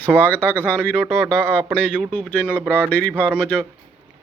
ਸਵਾਗਤ ਆ ਕਿਸਾਨ ਵੀਰੋ, ਤੁਹਾਡਾ ਆਪਣੇ YouTube channel Brar dairy farm 'ਚ।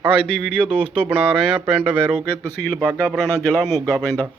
ਅੱਜ ਦੀ ਵੀਡੀਓ ਦੋਸਤੋ ਬਣਾ ਰਹੇ ਆ ਪਿੰਡ ਵੈਰੋਕੇ ਤਹਿਸੀਲ ਬਾਗਾ ਪੁਰਾਣਾ, ਜ਼ਿਲ੍ਹਾ ਮੋਗਾ ਪੈਂਦਾ।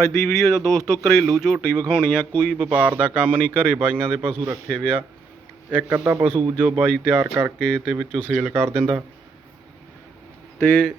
ਅੱਜ ਦੀ ਵੀਡੀਓ 'ਚ ਦੋਸਤੋ ਘਰੇਲੂ ਝੋਟੀ ਵਿਖਾਉਣੀ ਆ। ਕੋਈ ਵਪਾਰ ਦਾ ਕੰਮ ਨਹੀਂ, ਘਰੇ ਬਾਈਆਂ ਦੇ ਪਸ਼ੂ ਰੱਖੇ ਵੇ ਇੱਕ ਅੱਧਾ ਪਸ਼ੂ ਜੋ ਬਾਈ ਤਿਆਰ ਕਰਕੇ ਤੇ ਵਿੱਚੋਂ ਸੇਲ ਕਰ ਦਿੰਦਾ। ਤੇ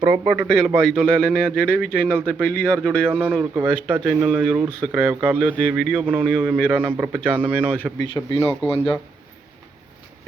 ਪ੍ਰੋਪਰ ਡਿਟੇਲ ਬਾਈ ਤੋਂ ਲੈ ਲੈਨੇ ਆ ਜਿਹੜੇ ਵੀ ਚੈਨਲ ਤੇ ਪਹਿਲੀ ਵਾਰ ਜੁੜੇ ਆ ਉਹਨਾਂ ਨੂੰ ਰਿਕਵੈਸਟ ਆ ਚੈਨਲ ਨੂੰ ਜਰੂਰ ਸਬਸਕ੍ਰਾਈਬ ਕਰ ਲਿਓ। ਜੇ ਵੀਡੀਓ ਬਣਾਉਣੀ ਹੋਵੇ ਮੇਰਾ ਨੰਬਰ 9596262951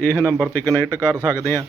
ਇਹ ਨੰਬਰ ਤੇ ਕਨੈਕਟ ਕਰ ਸਕਦੇ ਆ।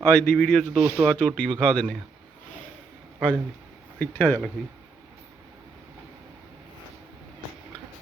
ਅੱਜ ਦੀ ਵੀਡੀਓ 'ਚ ਦੋਸਤੋ ਆ ਝੋਟੀ ਵਿਖਾ ਦਿੰਨੇ ਆ। ਆ ਜਾ ਇੱਥੇ ਆ ਜਾ ਲਖੀ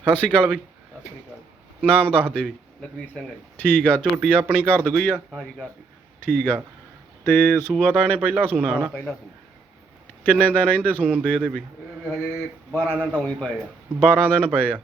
ਸਤਿ ਸ਼੍ਰੀ ਅਕਾਲ ਬਈ। ਸਤਿ ਸ੍ਰੀ ਅਕਾਲ। ਨਾਮ ਦੱਸ ਦੇ ਵੀ ਲਖਵੀਰ ਸਿੰਘ ਹੈ ਜੀ। ਠੀਕ ਆ ਝੋਟੀ ਆਪਣੀ ਘਰ ਦੀ ਕੋਈ ਆ? ਹਾਂਜੀ ਘਰ ਦੀ। ਠੀਕ ਆ। ਤੇ ਸੂਆ ਤਾਂ ਇਹਨੇ ਪਹਿਲਾਂ ਸੂਣਾ ਹਨਾ? ਪਹਿਲਾ ਸੁਣ। ਕਿੰਨੇ ਦਿਨ ਰਹਿੰਦੇ ਸੂਣ ਦੇ ਇਹਦੇ ਵੀ? ਇਹ ਵੀ ਹਜੇ 12 ਦਿਨ ਤਾਂ ਉਹੀ ਪਏ ਆ। 12 ਦਿਨ ਪਏ ਆ।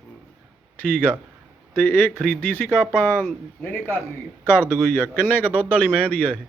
ਠੀਕ ਆ। ਤੇ ਇਹ ਖਰੀਦੀ ਸੀ ਕਿ ਆਪਾਂ ਨਹੀਂ ਨਹੀਂ ਦੀ ਹੈ। ਘਰ ਦੀ ਕੋਈ ਆ? ਕਿੰਨੇ ਕ ਦੁੱਧ ਵਾਲੀ ਮਹਿ ਦੀ ਆ ਇਹ?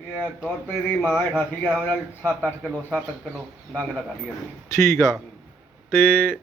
ਇਹ ਤੇ ਦੀ ਮਾਂ 88 ਗਿਆ ਹੋ ਜਾਂ 7-8 ਕਿਲੋ 7 ਕਿਲੋ ਡੰਗ ਦਾ ਕੱਢ ਗਿਆ ਠੀਕ ਆ। ਤੇ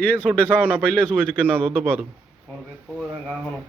ਇਹ ਤੁਹਾਡੇ ਹਿਸਾਬ ਨਾਲ ਪਹਿਲੇ ਸੂਏ ਚ ਕਿੰਨਾ ਦੁੱਧ ਪਾ ਦੂ ਹੁਣ ਵੇਖੋ ਰੰਗਾ ਹੁਣ।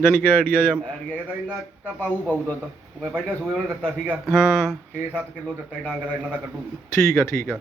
ਯਾਨੀ ਕਿ ਆਈਡੀਆ ਜਾਂ ਐਡ ਗਿਆ ਤਾਂ ਇਹਨਾਂ ਤਾਂ ਪਾਊ ਪਾਊ ਦੁੱਧ। ਮੈਂ ਪਹਿਲੇ ਸੂਏ ਉਹਨੇ ਦਿੱਤਾ ਸੀਗਾ। ਹਾਂ। 6-7 ਕਿਲੋ ਦਿੱਤਾ ਸੀ ਡੰਗ ਦਾ ਇਹਨਾਂ ਦਾ ਕੱਢੂ। ਠੀਕ ਆ ਠੀਕ ਆ।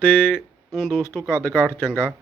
ਤੇ ਉਹ ਦੋਸਤੋ ਕੱਦ ਕਾਠ ਚੰਗਾ।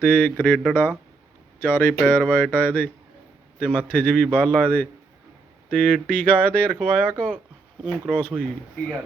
ਤੇ ਗ੍ਰੇਡਡ ਆ। ਚਾਰੇ ਪੈਰ ਵਾਈਟ ਆ ਇਹਦੇ। ਤੇ ਮੱਥੇ 'ਚ ਵੀ ਬੱਲ ਆ ਇਹਦੇ। ਤੇ ਟੀਕਾ ਇਹਦੇ ਰਖਵਾਇਆ ਕਿ ਉਹ ਕ੍ਰਾਸ ਹੋਈ? ਕੀ ਗੱਲ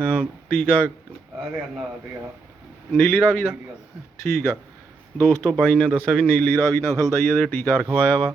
ਹਾਂ ਟੀਕਾ ਆਰੇ ਅੰਨਾ ਤੇ ਆ ਨੀਲੀ ਰਾਵੀ ਦਾ? ਠੀਕ ਆ। ਦੋਸਤੋ ਬਾਈ ਨੇ ਦੱਸਿਆ ਵੀ ਨੀਲੀ ਰਾਵੀ ਨਸਲ ਦਾ ਹੀ ਇਹਦੇ ਟੀਕਾ ਰਖਵਾਇਆ ਵਾ।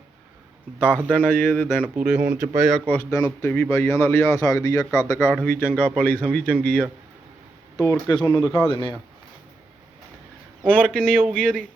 10 ਦਿਨ ਅਜੇ ਇਹਦੇ ਦਿਨ ਪੂਰੇ ਹੋਣ ਚ ਪਏ ਆ ਕੁਛ ਦਿਨ ਉੱਤੇ ਵੀ ਬਾਈਆਂ ਦਾ ਲਿਆ ਸਕਦੀ ਆ ਕੱਦ ਕਾਠ ਵੀ ਚੰਗਾ ਪਲੀ ਸੰ ਵੀ ਚੰਗੀ ਆ। ਤੋੜ ਕੇ ਤੁਹਾਨੂੰ ਦਿਖਾ ਦਿੰਨੇ ਆ। ਉਮਰ ਕਿੰਨੀ ਹੋਊਗੀ ਇਹਦੀ?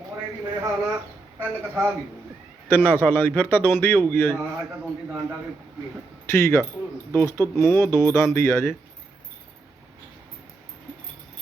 ਹੋਰ ਇਹਦੀ ਮੇਰੇ ਹਾਲ ਨਾਲ ਤਿੰਨ ਕੁ ਸਾਲ ਦੀ ਹੋਊਗੀ। ਤਿੰਨਾਂ ਸਾਲਾਂ ਦੀ ਫਿਰ ਤਾਂ ਦੋਂਦੀ ਹੋਊਗੀ ਆ ਜੀ। ਹਾਂ ਅੱਜ ਤਾਂ ਦੋਂਦੀ ਦਾਂਡਾ ਕੇ ਠੀਕ ਆ। ਦੋਸਤੋ ਮੂੰਹ ਦੋ ਦੰਦ ਆ ਜੇ।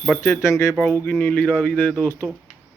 ਬੱਚੇ ਚੰਗੇ ਪਾਊਗੀ ਨੀਲੀ ਰਾਵੀ ਦੇ ਦੋਸਤੋ।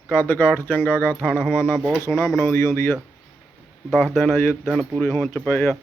ਕੱਦ ਕਾਠ ਚੰਗਾ ਗਾ ਥਣ ਹਵਾਨਾ ਬਹੁਤ ਸੋਹਣਾ ਬਣਾਉਂਦੀ ਆਉਂਦੀ ਆ। 10 ਦਿਨ ਅਜੇ ਦਿਨ ਪੂਰੇ ਹੋਣ ਚ ਪਏ ਆ।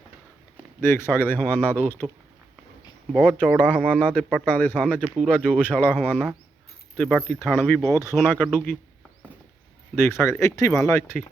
ਦੇਖ ਸਕਦੇ ਹਵਾਨਾ ਦੋਸਤੋ। ਬਹੁਤ ਚੌੜਾ ਹਵਾਨਾ ਤੇ ਪੱਟਾਂ ਦੇ ਸੰਨ ਚ ਪੂਰਾ ਜੋਸ਼ ਵਾਲਾ ਹਵਾਨਾ। ਤੇ ਬਾਕੀ ਥਣ ਵੀ ਬਹੁਤ ਸੋਹਣਾ ਕੱਢੂਗੀ। ਦੇਖ ਸਕਦੇ, ਇੱਥੇ ਹੀ ਬੰਨ ਲਾ, ਇੱਥੇ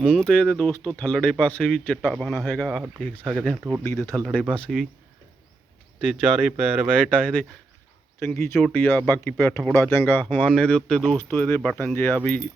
ਮੂੰਹ ਤੇ ਇਹਦੇ ਦੋਸਤੋ ਥੱਲੜੇ ਪਾਸੇ ਵੀ ਚਿੱਟਾ ਬਣਾ ਹੈਗਾ। ਆ ਦੇਖ ਸਕਦੇ ਆ, ਟੋਡੀ ਦੇ ਥੱਲੜੇ ਪਾਸੇ ਵੀ। ਤੇ ਚਾਰੇ ਪੈਰ ਵੈਟ ਆ ਇਹਦੇ। ਚੰਗੀ ਝੋਟੀ ਆ, ਬਾਕੀ ਪਿੱਠ ਬੜਾ ਚੰਗਾ। ਹਵਾਨੇ ਦੇ ਉੱਤੇ ਦੋਸਤੋ, ਇਹਦੇ ਬਟਨ ਜੇ ਆ ਵੀ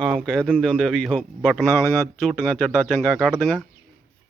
ਆਮ ਕਹਿ ਦਿੰਦੇ ਹੁੰਦੇ ਆ ਵੀ ਉਹ ਬਟਨਾਂ ਵਾਲੀਆਂ ਝੋਟੀਆਂ ਚੱਡਾ ਚੰਗਾ ਕੱਢਦੀਆਂ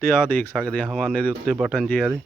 ਤੇ ਆਹ ਦੇਖ ਸਕਦੇ ਆ, ਹਵਾਨੇ ਦੇ ਉੱਤੇ ਬਟਨ ਜੇ ਆ ਇਹਦੇ।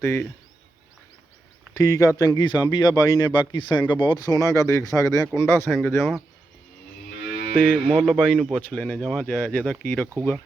ਤੇ ਠੀਕ ਆ, ਚੰਗੀ ਸਾਂਭੀ ਆ ਬਾਈ ਨੇ। ਬਾਕੀ ਸਿੰਘ ਬਹੁਤ ਸੋਹਣਾ ਗਾ ਦੇਖ ਸਕਦੇ ਆ, ਕੁੰਡਾ ਸਿੰਘ ਜਮਾਂ ਤੇ ਮੁੱਲ ਬਾਈ ਨੂੰ ਪੁੱਛ ਲੈਨੇ ਜਮਾਂ ਜਾਇਜ਼ ਇਹਦਾ ਕੀ ਰੱਖੂਗਾ।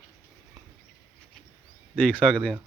ਦੇਖ ਸਕਦੇ ਆ।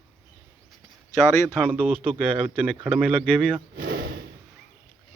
ਚਾਰੇ ਥਣ ਦੋਸਤੋ ਗੈਬ ਚ ਨਿਖੜਵੇਂ ਲੱਗੇ ਵੀ ਆ।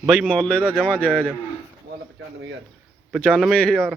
ਬਾਈ ਮੁੱਲ ਇਹਦਾ ਜਮਾਂ ਜਾਇਜ਼। ਮੁੱਲ 95000 95000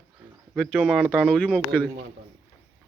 ਵਿੱਚੋਂ ਮਾਨਤਾਨ ਹੋ ਜੂ ਮੌਕੇ ਦੇ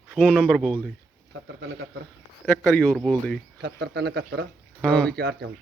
ਫੋਨ ਨੰਬਰ ਬੋਲ ਦੇ। 7371 ਇੱਕ ਵਾਰੀ ਹੋਰ ਬੋਲ ਦੇ ਵੀ। 7371 ਹਾਂ। 2434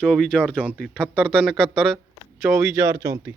24434 78371 24434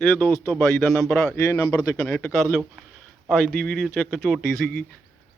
ਇਹ ਦੋਸਤੋ ਬਾਈ ਦਾ ਨੰਬਰ ਆ। ਇਹ ਨੰਬਰ ਤੇ ਕਨੈਕਟ ਕਰ ਲਿਓ। ਅੱਜ ਦੀ ਵੀਡੀਓ 'ਚ ਇੱਕ ਝੋਟੀ ਸੀਗੀ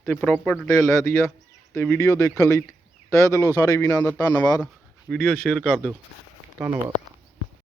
ਤੇ ਪ੍ਰੋਪਰ ਡਿਟੇਲ ਲੈ ਦੀ ਆ। ਤੇ ਵੀਡੀਓ ਦੇਖਣ ਲਈ ਤਹਿ ਦਿਲੋਂ ਸਾਰੇ ਵੀਰਾਂ ਦਾ ਧੰਨਵਾਦ। ਵੀਡੀਓ ਸ਼ੇਅਰ ਕਰ ਦਿਓ। ਧੰਨਵਾਦ।